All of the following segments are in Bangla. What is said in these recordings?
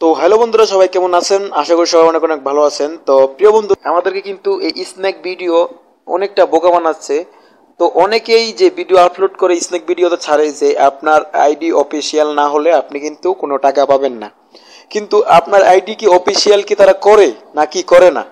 তো হ্যালো বন্ধুরা, সবাই কেমন আছেন? আশা করি সবাই অনেক অনেক ভালো আছেন। তো প্রিয় বন্ধু, আমাদেরকে কিন্তু এই স্ন্যাক ভিডিও অনেকটা বোকা বানাচ্ছে। তো অনেকেই যে ভিডিও আপলোড করে স্ন্যাক ভিডিওতে ছাড়ে যে আপনার আইডি অফিসিয়াল না হলে আপনি কিন্তু কোনো টাকা পাবেন না। কিন্তু আপনার আইডি কি অফিসিয়াল কি তারা করে নাকি করে না?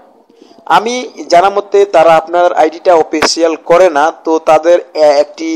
আমি জানা মতে তারা আপনার আইডিটা অফিসিয়াল করে না। তো তাদের একটি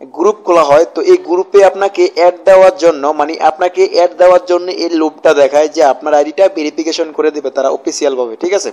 গ্রুপ খোলা হয়, তো এই গ্রুপে আপনাকে অ্যাড দেওয়ার জন্য মানে আপনাকে অ্যাড দেওয়ার জন্য এই লোভটা দেখায় যে আপনার আইডিটা ভেরিফিকেশন করে দেবে তারা অফিসিয়াল ভাবে ঠিক আছে?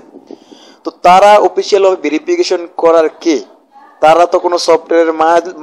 তো তারা অফিসিয়াল ভাবে ভেরিফিকেশন করার কে? তারা তো কোনো সফটওয়্যারের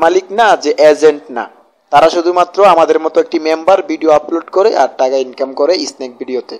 মালিক না, যে এজেন্ট না। তারা শুধুমাত্র আমাদের মতো একটি মেম্বার ভিডিও আপলোড করে আর টাকা ইনকাম করে স্নেক ভিডিওতে।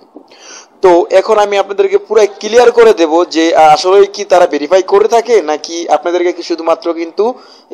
তো এখন আমি আপনাদেরকে পুরো ক্লিয়ার করে দেব যে আসলে কি তারা ভেরিফাই করে থাকে, নাকি আপনাদেরকে কি শুধুমাত্র কিন্তু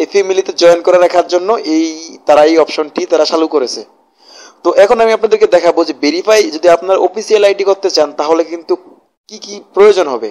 এই ফ্যামিলিতে জয়েন করে রাখার জন্য এই তারা এই অপশনটি তারা চালু করেছে? তো এখন আমি আপনাদেরকে দেখাবো যে ভেরিফাই যদি আপনার অফিসিয়াল আইডি করতে চান, তাহলে কিন্তু কি কি প্রয়োজন হবে?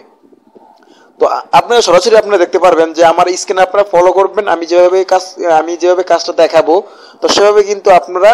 তো আপনারা সরাসরি আপনারা দেখতে পারবেন যে আমার স্ক্রিনে আপনারা ফলো করবেন, আমি যেভাবে কাজ, আমি যেভাবে কাজটা দেখাবো, তো সেভাবে কিন্তু আপনারা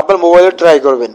আপনার মোবাইলে ট্রাই করবেন।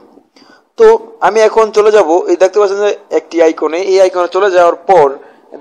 তো আমি এখন চলে যাব, এই দেখতে পাচ্ছেন যে একটি আইকনে এই আইকনে চলে যাওয়ার পর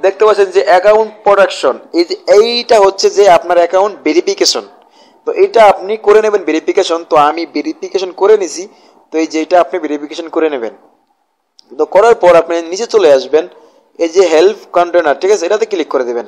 দেখতে পাচ্ছেন যে অ্যাকাউন্ট প্রোডাকশন এই যে এইটা হচ্ছে যে আপনার অ্যাকাউন্ট ভেরিফিকেশন তো এটা আপনি করে নেবেন ভেরিফিকেশন তো আমি ভেরিফিকেশন করে নিছি, তো এই যে এটা আপনি ভেরিফিকেশন করে নেবেন। তো করার পর আপনি নিচে চলে আসবেন, এই যে হেল্প কন্টেনার ঠিক আছে? এটাতে ক্লিক করে দেবেন।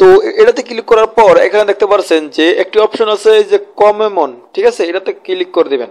তো এটাতে ক্লিক করার পর এখানে দেখতে পাচ্ছেন যে একটি অপশন আছে যে কমেমন ঠিক আছে? এটাতে ক্লিক করে দেবেন।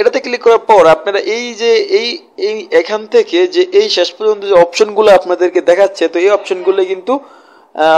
এটাতে ক্লিক করার পর আপনারা এই যে, এই এই, এখান থেকে যে এই শেষ পর্যন্ত যে অপশনগুলো আপনাদেরকে দেখাচ্ছে, তো এই অপশনগুলো কিন্তু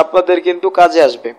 আপনাদের কিন্তু কাজে আসবে।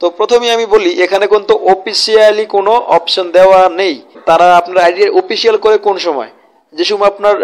তো প্রথমে আমি বলি, এখানে কিন্তু অফিসিয়ালি কোনো অপশন দেওয়া নেই। তারা আপনার আইডি অফিসিয়াল করে কোন সময়? যে সময় আপনার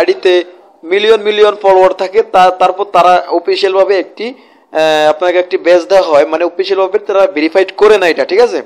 আইডিতে মিলিয়ন মিলিয়ন ফলোয়ার থাকে তারপর তারা অফিসিয়াল ভাবে একটি আপনাকে একটি বেজ দেওয়া হয় মানে অফিসিয়াল ভাবে তারা ভেরিফাইড করে না এটা, ঠিক আছে?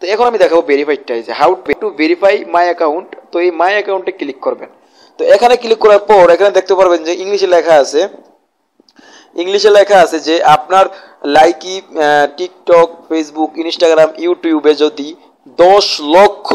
তো এখন আমি দেখাবো ভেরিফাইডটা যে how to verify my account তো এই মাই অ্যাকাউন্টে ক্লিক করবেন। তো এখানে ক্লিক করার পর, এখানে দেখতে পারবেন যে ইংলিশে লেখা আছে, ইংলিশে লেখা আছে যে আপনার লাইকি টিকটক ফেসবুক ইনস্টাগ্রাম ইউটিউবে যদি দশ লক্ষ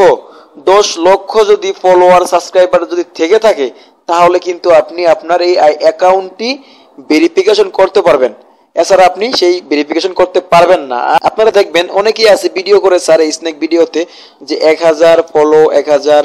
দশ লক্ষ যদি ফলোয়ার সাবস্ক্রাইবার যদি থেকে থাকে, তাহলে কিন্তু আপনি আপনার এই অ্যাকাউন্টটি ভেরিফিকেশন করতে পারবেন। এছাড়া আপনি সেই ভেরিফিকেশন করতে পারবেন না। আপনারা দেখবেন অনেকেই আছে ভিডিও করে স্যার স্নেক ভিডিওতে যে এক হাজার ফলো এক হাজার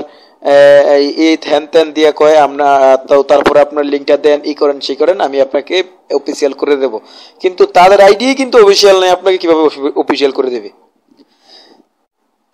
এই হ্যান ত্যান দিয়ে কয়, আমরা, তো তারপরে আপনার লিঙ্কটা দেন, ই করেন, সেই করেন, আমি আপনাকে অফিসিয়াল করে দেব। কিন্তু তাদের আইডি কিন্তু অফিসিয়াল নেই, আপনাকে কীভাবে অফিসিয়াল করে দেবে?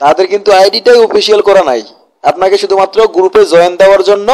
তাদের কিন্তু আইডিটাই অফিসিয়াল করা নাই। আপনাকে শুধুমাত্র গ্রুপে জয়েন দেওয়ার জন্য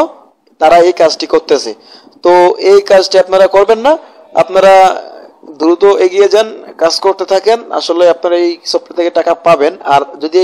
তারা এই কাজটি করতেছে। তো এই কাজটি আপনারা করবেন না। আপনারা দ্রুত এগিয়ে যান, কাজ করতে থাকেন, আসলে আপনার এই সফটওয়্যার থেকে টাকা পাবেন। আর যদি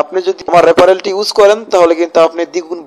আপনি যদি আমার রেফারেলটি ইউজ করেন, তাহলে কিন্তু আপনি দ্বিগুণ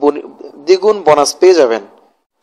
দ্বিগুণ বোনাস পেয়ে যাবেন।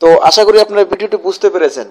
তো আশা করি আপনার ভিডিওটি বুঝতে পেরেছেন।